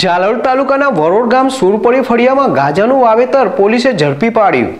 ઝાલોદ તાલુકાના વરોડ ગામ સુરપડી ફળિયામાં ગાંજાનું વાવેતર પોલીસે ઝડપી પાડ્યું.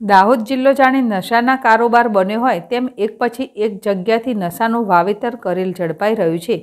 દાહોદ જિલ્લો જાણે નશાના કારોબાર બન્યો હોય તેમ એક પછી એક જગ્યાથી નશાનું વાવેતર કરેલ ઝડપાઈ રહ્યું છે.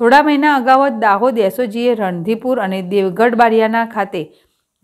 થોડા મહિના અગાઉ જ દાહોદ એસઓજીએ રણધીપુર અને દેવગઢ બારિયાના ખાતે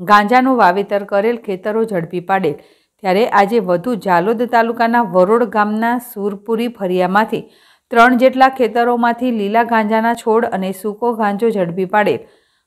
ગાંજાનું વાવેતર કરેલ ખેતરો ઝડપી પાડેલ. ત્યારે આજે વધુ ઝાલોદ તાલુકાના વરોડ ગામના સુરપુરી ફરિયામાંથી ત્રણ જેટલા ખેતરોમાંથી લીલા ગાંજાના છોડ અને સૂકો ગાંજો ઝડપી પાડેલ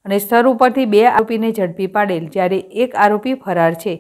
અને સ્થળ ઉપરથી બે આરોપીને ઝડપી પાડેલ જ્યારે એક આરોપી ફરાર છે.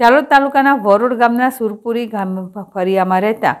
ચાલોદ તાલુકાના વરોડ ગામના સુરપુરી ગામ ફરિયામાં રહેતા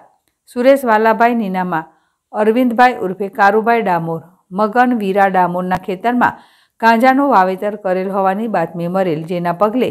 સુરેશ વાલાભાઈ નીનામા, અરવિંદભાઈ ઉર્ફે કારુભાઈ ડામોર, મગન વીરા ડામોરના ખેતરમાં ગાંજાનું વાવેતર કરેલ હોવાની બાતમી મળેલ, જેના પગલે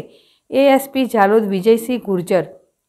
ASP Jhalod Vijaysinh Gurjar,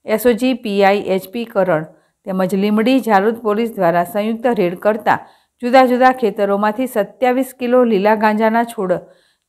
SOG PI HP Karan તેમજ લીમડી ઝાલોદ પોલીસ દ્વારા સંયુક્ત રેડ કરતા જુદા જુદા ખેતરોમાંથી સત્યાવીસ કિલો લીલા ગાંજાના છોડ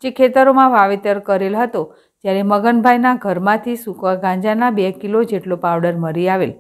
જે ખેતરોમાં વાવેતર કરેલ હતો, જ્યારે મગનભાઈના ઘરમાંથી સૂકા ગાંજાના બે કિલો જેટલો પાવડર મળી આવેલ.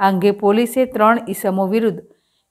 આ અંગે પોલીસે ત્રણ ઈસમો વિરુદ્ધ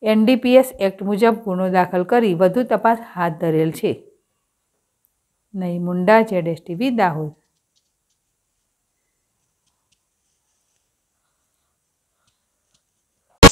એનડીપીએસ એક્ટ મુજબ ગુનો દાખલ કરી વધુ તપાસ હાથ ધરેલ છે. નહીં મુંડા જેડેસ TV Dahod.